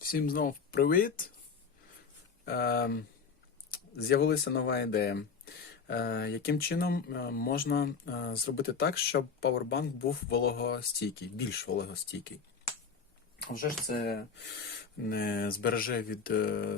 Всім знов привіт. Е, з'явилася нова ідея. Е, яким чином е, можна е, зробити так, щоб павербанк був вологостійкий, більш вологостійкий? Вже ж це не збереже від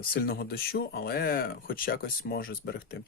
сильного дощу, але хоч якось може зберегти.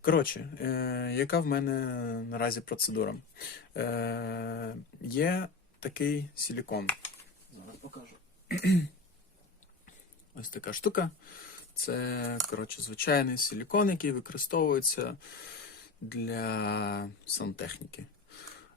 Коротше, е, яка в мене наразі процедура? Е, є такий силікон. Зараз покажу. Ось така штука. Це, коротше, звичайний силікон, який використовується для сантехніки.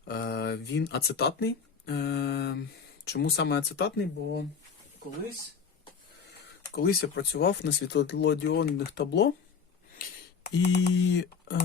Е, він ацетатний. Е, чому саме ацетатний? Бо колись, колись я працював на світлодіодних табло, і е,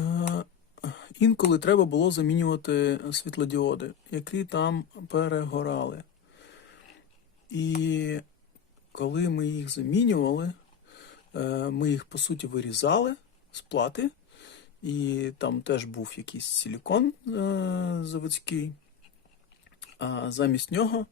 інколи треба було замінювати світлодіоди, які там перегорали. І коли ми їх замінювали, е, ми їх по суті вирізали з плати, і там теж був якийсь силікон е, заводський. А замість нього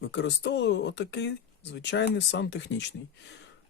використовували отакий звичайний сантехнічний.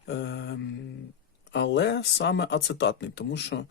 Ем, Але саме ацетатний, тому що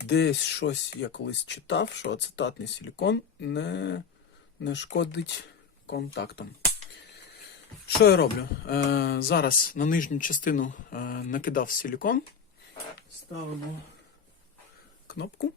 десь щось я колись читав, що ацетатний силікон не, не шкодить контактам. Що я роблю? Е, зараз на нижню частину е, накидав силікон. Ставимо кнопку.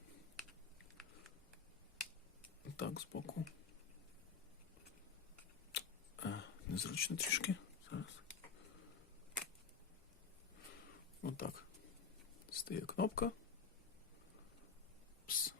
Так, збоку. А, незручно трішки. Зараз. Отак. Стає кнопка. Пс.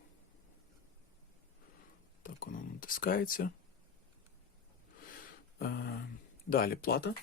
Так воно натискається. Далі плата.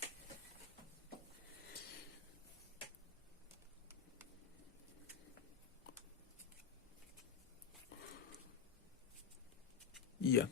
Є.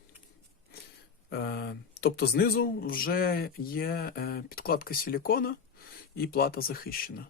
Е, Тобто знизу вже є е, підкладка силікона і плата захищена.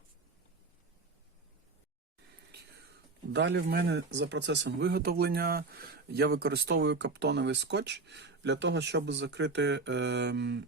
Далі в мене за процесом виготовлення я використовую каптоновий скотч для того, щоб закрити ем,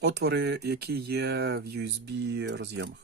отвори, які є в USB роз'ємах.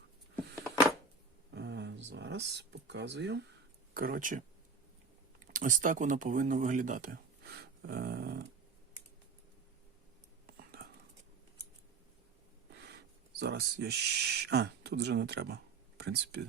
Е, Зараз показую. Коротше, ось так воно повинно виглядати. Е, Зараз я щ... А, тут вже не треба. В принципі,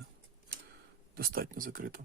достатньо закрито.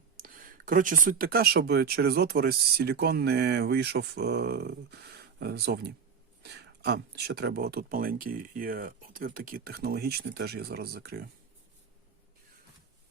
Коротше, суть така, щоб через отвори силікон не вийшов е, зовні. А, ще треба отут маленький є отвір такий технологічний, теж я зараз закрию.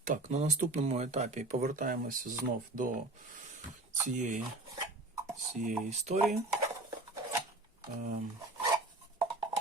Так, на наступному етапі повертаємося знов до цієї, цієї історії. Ем,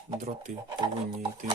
дроти повинні йти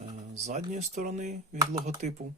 е, з задньої сторони від логотипу.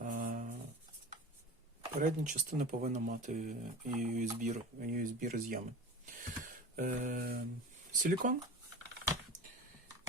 Е, Передня частина повинна мати і USB, роз'єми. Е, силікон.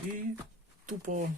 І тупо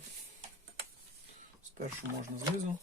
спершу можна знизу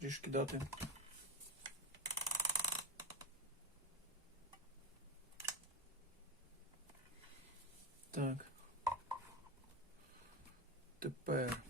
трішки дати. Так. Тепер.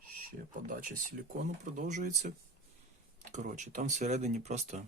Ще подача силікону продовжується. Коротше, там всередині просто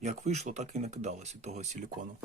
як вийшло, так і накидалося того силікону.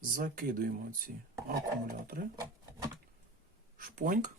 Закидуємо ці акумулятори. Шпоньк.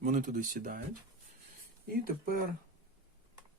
Вони туди сідають. І тепер,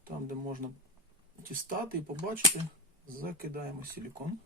там, де можна дістати і побачити, закидаємо силікон.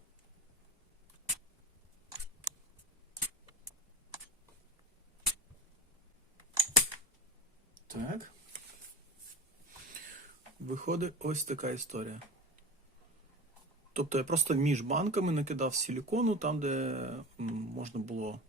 Так. Виходить ось така історія. Тобто я просто між банками накидав силікону там, де можна було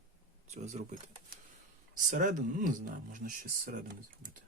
цього зробити. Зсередини, ну не знаю, можна ще зсередини зробити.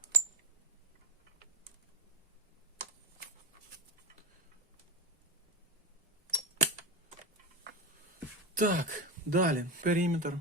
Так, далі. Периметр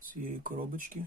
цієї коробочки.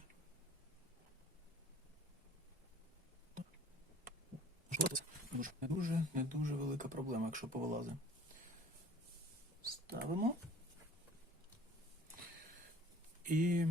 Дуже, не дуже, не дуже велика проблема, якщо повилазить. Ставимо. І,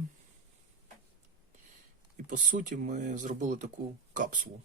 і по суті ми зробили таку капсулу,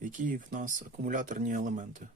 в якій в нас акумуляторні елементи.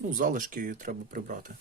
Ну, залишки треба прибрати.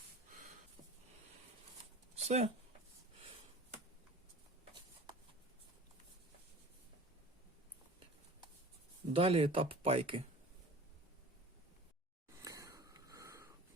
Все. Далі етап пайки.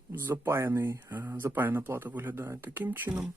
Запаяний, е, запаяна плата виглядає таким чином.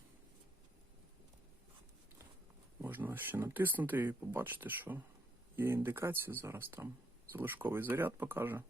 Можна ще натиснути і побачити, що є індикація. Зараз там залишковий заряд покаже.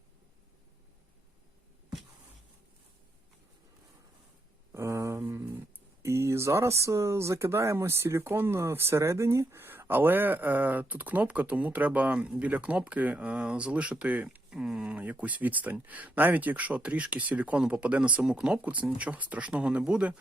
Ем, І зараз е, закидаємо силікон е, всередині, але е, тут кнопка, тому треба біля кнопки е, залишити м, якусь відстань. Навіть якщо трішки силікону попаде на саму кнопку, це нічого страшного не буде.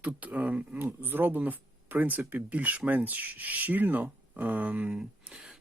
Тут е, ну, зроблено, в принципі, більш-менш щільно е,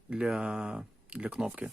для, для кнопки.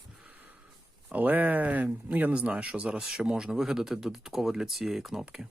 Але ну, я не знаю, що зараз ще можна вигадати додатково для цієї кнопки.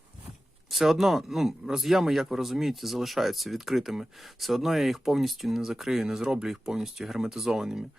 Все одно, ну, роз'єми, як ви розумієте, залишаються відкритими. Все одно я їх повністю не закрию, не зроблю їх повністю герметизованими.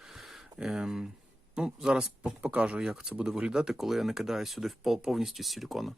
Ем, ну, зараз покажу, як це буде виглядати, коли я накидаю сюди повністю силікону.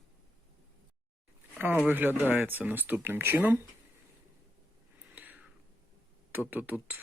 А виглядає це наступним чином. Тобто тут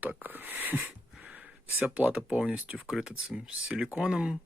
так. Вся плата повністю вкрита цим силіконом.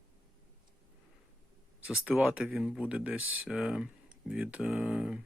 Застивати він буде десь е, від, е,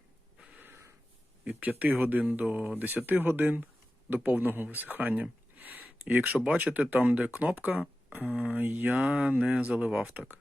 від 5 годин до 10 годин до повного висихання. І якщо бачите, там, де кнопка, е, я не заливав так.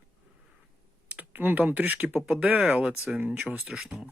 Тобто, ну, там трішки попаде, але це нічого страшного.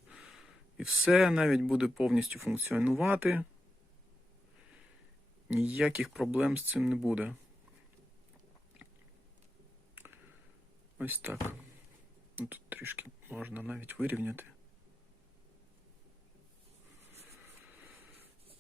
І все навіть буде повністю функціонувати. Ніяких проблем з цим не буде. Ось так. Ну, Тут трішки можна навіть вирівняти.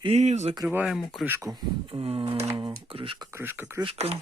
І закриваємо кришку. Е, Кришка, кришка, кришка.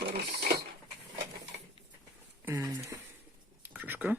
Зараз. Кришка.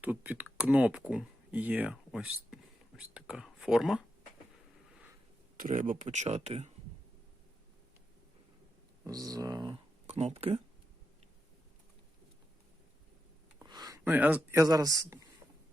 Тут під кнопку є ось, ось така форма. Треба почати з кнопки. Ну, я, я зараз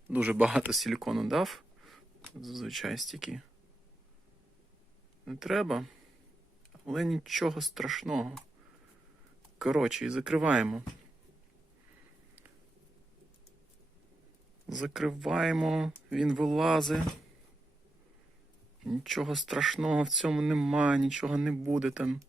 дуже багато силікону дав. Зазвичай стільки. Не треба. Але нічого страшного. Коротше, і закриваємо. Закриваємо, він вилазить. Нічого страшного в цьому немає, нічого не буде там.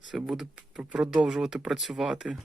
Все буде продовжувати працювати.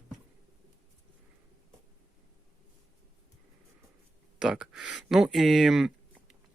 Так. Ну і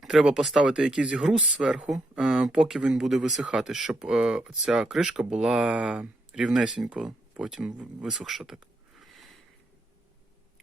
треба поставити якийсь груз зверху, е, поки він буде висихати, щоб е, ця кришка була рівнесенько, потім висохша так.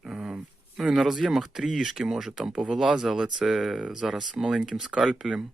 Е, Ну і на роз'ємах трішки може там повилазить, але це зараз маленьким скальпелем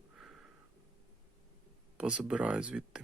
позабираю звідти.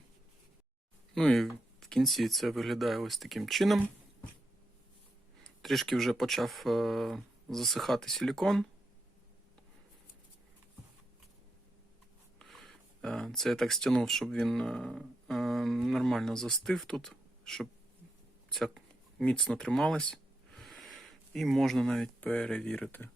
Ну і в кінці це виглядає ось таким чином. Трішки вже почав засихати силікон. Е, Це я так стягнув, щоб він е, е, нормально застив тут, щоб ця міцно трималась. І можна навіть перевірити.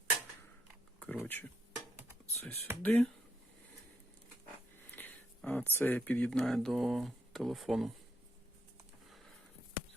Коротше, це сюди. А це я під'єднаю до телефону.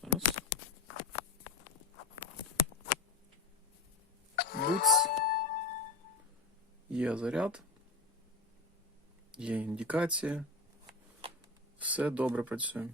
Зараз. Є заряд. Є індикація. Все добре працює.